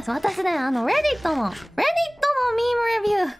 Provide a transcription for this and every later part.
私ね、あの、レディットの、レディットのミームレビュー。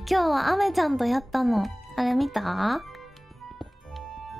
今日はアメちゃんとやったの。あれ見た？あ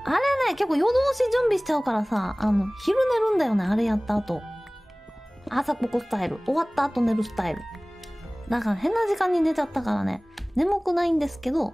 れね、結構夜通し準備しちゃうからさ、あの、昼寝るんだよね、あれやった後。朝ここスタイル。終わった後寝るスタイル。だから変な時間に寝ちゃったからね、眠くないんですけど、あ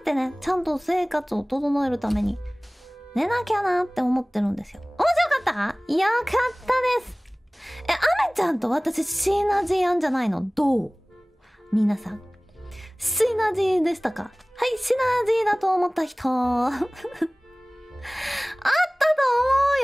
えてね、ちゃんと生活を整えるために、寝なきゃなって思ってるんですよ。面白かった？よかったですえ、アメちゃんと私シナジーやんじゃないの？どう？皆さん。シナジーでしたか？はい、シナジーだと思った人。あったと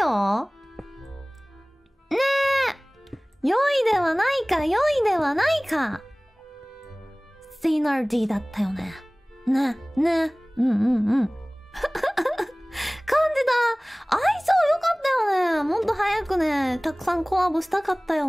思うよねえ良いではないか、良いではないかシナジーだったよね。ね、ね。うんうんうん。早くね、たくさんコラボしたかったよ。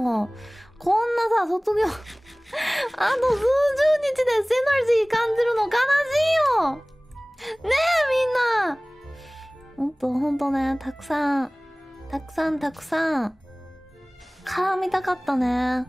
こんなさ、卒業 あと数十日でシナジー感じるの悲しいよねえみんなほんとほんとね、たくさん、たくさんたくさん、絡みたかったね。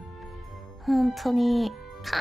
本当に、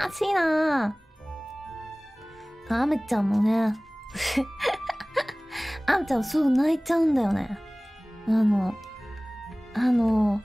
悲しいなアメちゃんもね、アメちゃんすぐ泣いちゃうんだよね。あの、あの、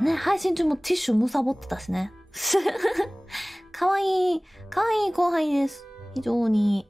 ね、配信中もティッシュむさぼってたしね。かわいい、かわいい後輩です。非常に。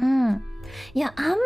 うん。いや、アメオイヤ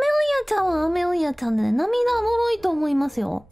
ちゃんはアメオイヤちゃんでね、涙もろいと思いますよ。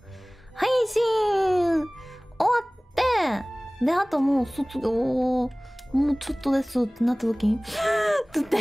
配信、終わって、で、あともう卒業、もうちょっとですってなった時に、つ って